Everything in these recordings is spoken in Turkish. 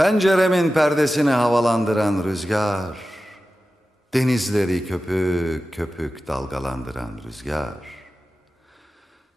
Penceremin perdesini havalandıran rüzgar, denizleri köpük köpük dalgalandıran rüzgar.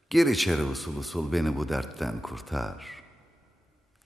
Gir içeri usul usul beni bu dertten kurtar.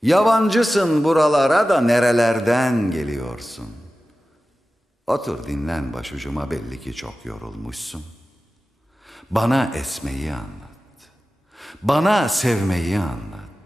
Yabancısın buralara da nerelerden geliyorsun? Otur dinlen başucuma belli ki çok yorulmuşsun. Bana esmeyi anlat. Bana sevmeyi anlat.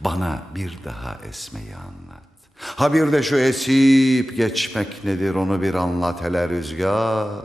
Bana bir daha esmeyi anlat. Ha bir de şu esip geçmek nedir onu bir anlat hele rüzgar.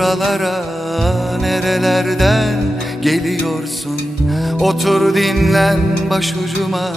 buralara nerelerden geliyorsun? Otur dinlen başucuma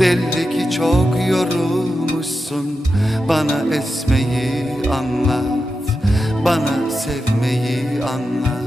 belli ki çok yorulmuşsun. Bana esmeyi anlat bana sevmeyi anlat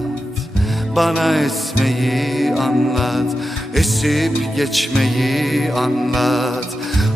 Bana esmeyi anlat esip geçmeyi anlat.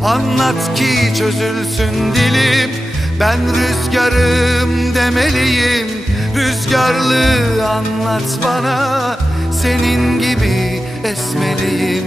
Anlat ki çözülsün dilim ben rüzgarım demeliyim. Rüzgarlı anlat bana. Senin gibi esmeliyim.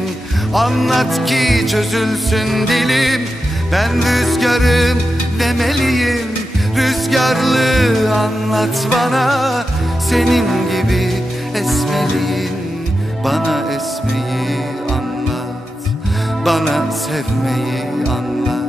Anlat ki çözülsün dilim. Ben rüzgarım demeliyim. Rüzgarlı anlat bana. Senin gibi esmeliyim. Bana esmeyi anlat. Bana sevmeyi anlat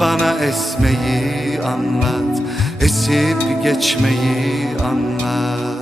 bana esmeyi anlat Esip geçmeyi anlat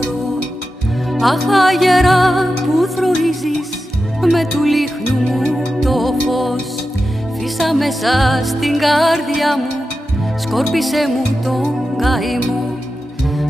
τον αφρό Αχ αγερά που θροίζεις με του λίχνου μου το φως. Φύσα μέσα στην καρδιά μου, σκόρπισε μου τον καημό.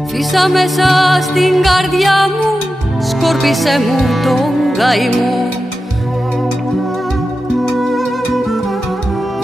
Φύσα μέσα στην καρδιά μου, σκόρπισε μου τον καημό.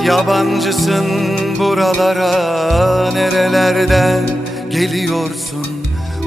Yabancısın buralara nerelerden geliyorsun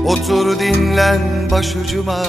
Otur dinlen başucuma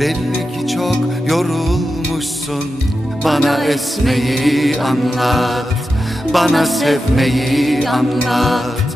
belli ki çok yorulmuşsun Bana esmeyi anlat, bana sevmeyi anlat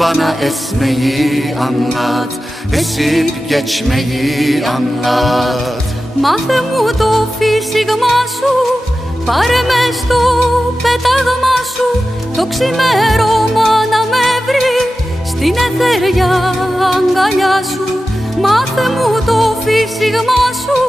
Bana esmeyi anlat, esip geçmeyi anlat Μάθε μου το φύσιγμα σου Πάρε με στο πετάγμα σου Το ξημέρωμα να με βρει Στην εθέρια αγκαλιά σου. Μάθε μου το φύσιγμά σου.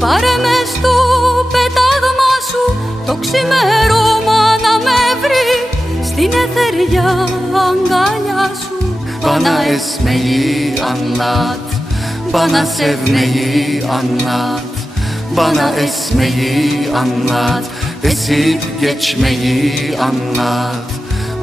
Πάρε με στο πετάγμα σου. Το ξημέρωμα να με βρει Στην εθεριά αγκάλια σου. Πάνα εσμελή ανλάτ. Πάνα σευμελή ανλάτ. Πάνα εσμελή ανλάτ. Εσύ γετσμελή ανλάτ.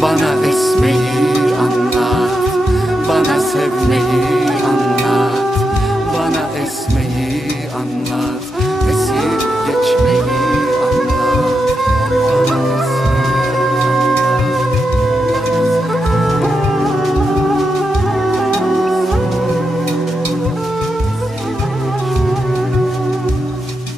Πάνα εσμελή ανλάτ. Πάνα σευμελή ανλάτ